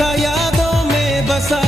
ऐसा यादों में बसा।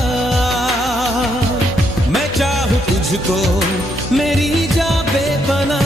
मैं चाहूँ तुझको मेरी जा बेपना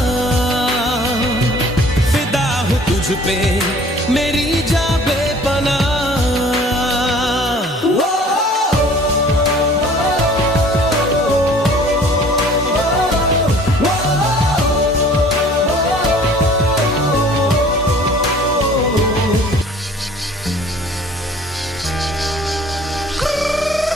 फिदा हूँ तुझ पे, मेरी जा बे